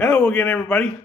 Hello again, everybody.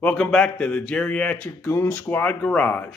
Welcome back to the Geriatric Goon Squad Garage.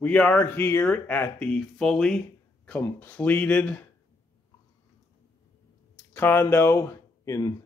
We are here at the fully completed condo in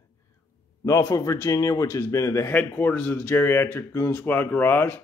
Norfolk, Virginia, which has been at the headquarters of the Geriatric Goon Squad Garage.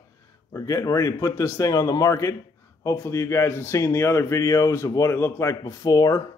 We're getting ready to put this thing on the market. Hopefully you guys have seen the other videos of what it looked like before.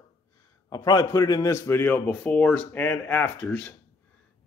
I'll probably put it in this video, befores and afters.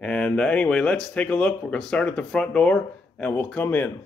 And uh, anyway, let's take a look. We're going to start at the front door and we'll come in.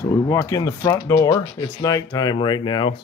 So we walk in the front door. It's nighttime right now.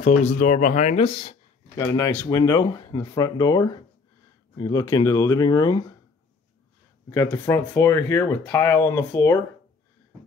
Close the door behind us. Got a nice window in the front door. We look into the living room. We've got the front foyer here with tile on the floor.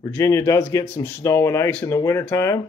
Virginia does get some snow and ice in the wintertime,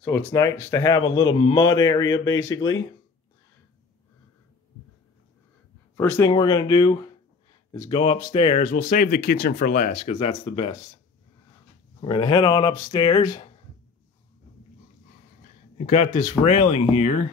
so it's nice to have a little mud area basically. First thing we're going to do is go upstairs. We'll save the kitchen for last because that's the best. We're going to head on upstairs. You've got this railing here.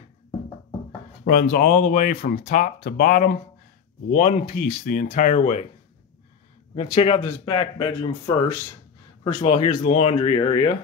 Runs all the way from top to bottom. One piece the entire way. We're going to check out this back bedroom first. First of all, here's the laundry area.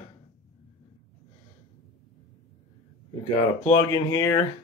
We've got a plug in here,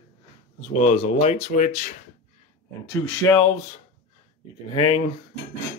as well as a light switch and two shelves. You can hang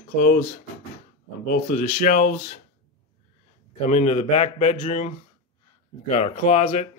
clothes on both of the shelves. Come into the back bedroom. We've got our closet.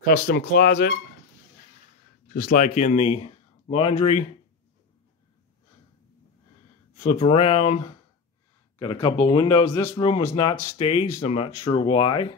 Custom closet, just like in the laundry. Flip around. Got a couple of windows. This room was not staged. I'm not sure why.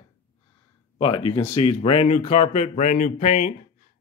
But you can see it's brand new carpet, brand new paint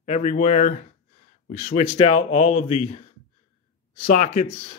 everywhere. We switched out all of the sockets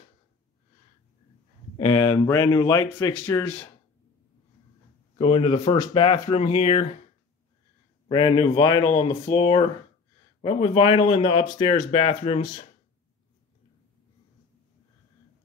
and brand new light fixtures. Go into the first bathroom here. Brand new vinyl on the floor. Went with vinyl in the upstairs bathrooms.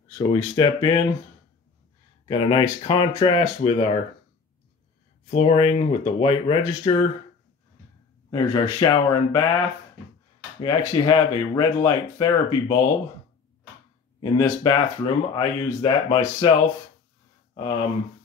So we step in, got a nice contrast with our flooring with the white register. There's our shower and bath. We actually have a red light therapy bulb in this bathroom. I use that myself. Um,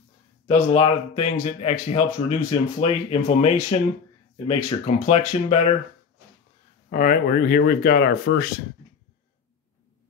does a lot of things. It actually helps reduce inflammation. It makes your complexion better. All right, we're here. We've got our first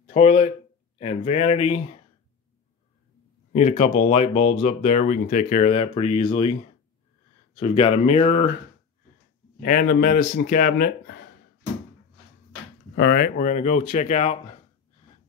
toilet and vanity. Need a couple of light bulbs up there. We can take care of that pretty easily. So we've got a mirror and a medicine cabinet. All right, we're gonna go check out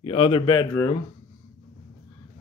the other bedroom.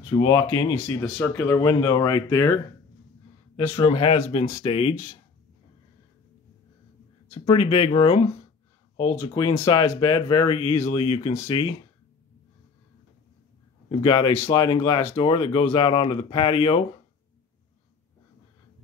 As we walk in, you see the circular window right there. This room has been staged. It's a pretty big room. Holds a queen size bed very easily, you can see. We've got a sliding glass door that goes out onto the patio.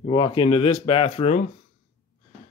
You walk into this bathroom.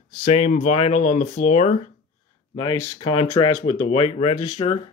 Same vinyl on the floor. Nice contrast with the white register.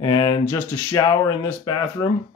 And just a shower in this bathroom.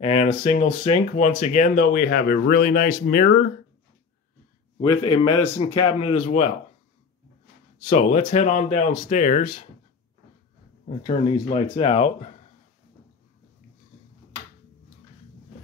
And a single sink. Once again, though, we have a really nice mirror with a medicine cabinet as well. So let's head on downstairs. To turn these lights out.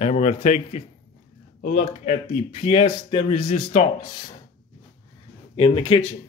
And we're going to take a look at the pièce de résistance in the kitchen.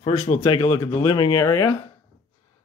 First, we'll take a look at the living area.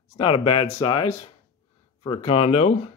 It's not a bad size for a condo.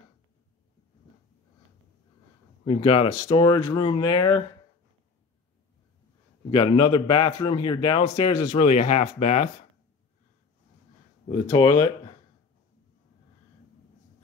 We've got a storage room there. We've got another bathroom here downstairs. It's really a half bath with a toilet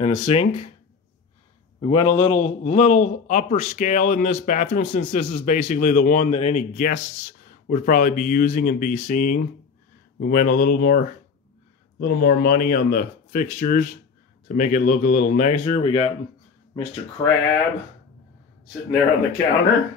and a sink. We went a little, little upper scale in this bathroom since this is basically the one that any guests would probably be using and be seeing. We went a little more, a little more money on the fixtures to make it look a little nicer. We got Mr. Crab sitting there on the counter.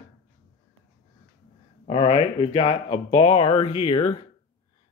All right, we've got a bar here.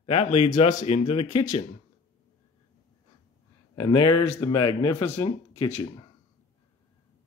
That leads us into the kitchen. And there's the magnificent kitchen.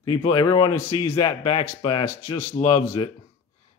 People, everyone who sees that backsplash just loves it.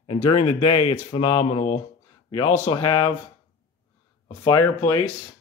And during the day, it's phenomenal. We also have a fireplace.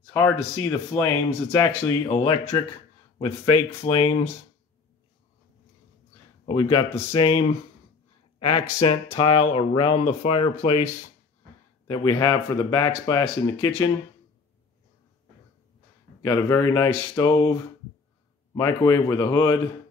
It's hard to see the flames. It's actually electric with fake flames. But we've got the same accent tile around the fireplace that we have for the backsplash in the kitchen. Got a very nice stove, microwave with a hood,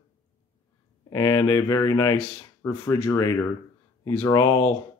and a very nice refrigerator. These are all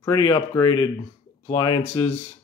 pretty upgraded appliances.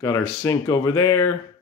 Got our sink over there,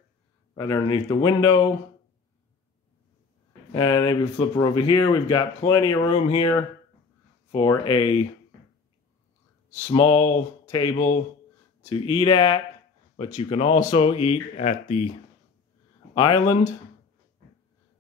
right underneath the window. And maybe flip her over here. We've got plenty of room here for a small table to eat at, but you can also eat at the island.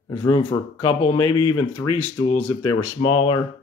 There's room for a couple, maybe even three stools if they were smaller.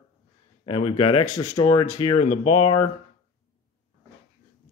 And we've got extra storage here in the bar.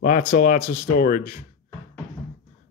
Lots and lots of storage.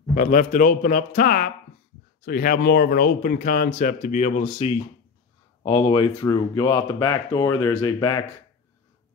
But left it open up top so you have more of an open concept to be able to see all the way through. Go out the back door, there's a back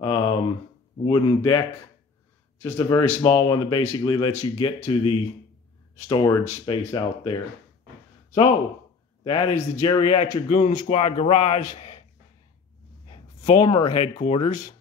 um, wooden deck. Just a very small one that basically lets you get to the storage space out there. So that is the Geriatric Goon Squad Garage former headquarters.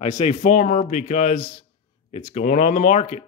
I say former because it's going on the market.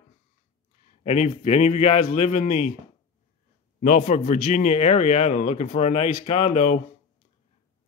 Any, any of you guys live in the Norfolk, Virginia area and are looking for a nice condo,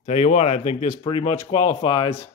tell you what, I think this pretty much qualifies.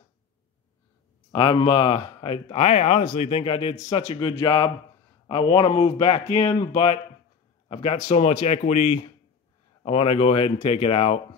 I'm, uh, I, I honestly think I did such a good job. I want to move back in, but I've got so much equity I want to go ahead and take it out,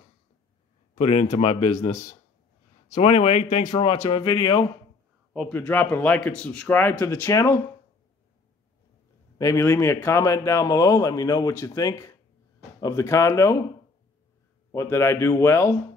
put it into my business. So anyway, thanks for watching my video. Hope you drop a like and subscribe to the channel. Maybe leave me a comment down below. Let me know what you think of the condo. What did I do well?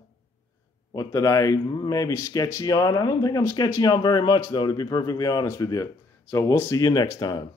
What did I maybe sketchy on? I don't think I'm sketchy on very much, though, to be perfectly honest with you. So we'll see you next time.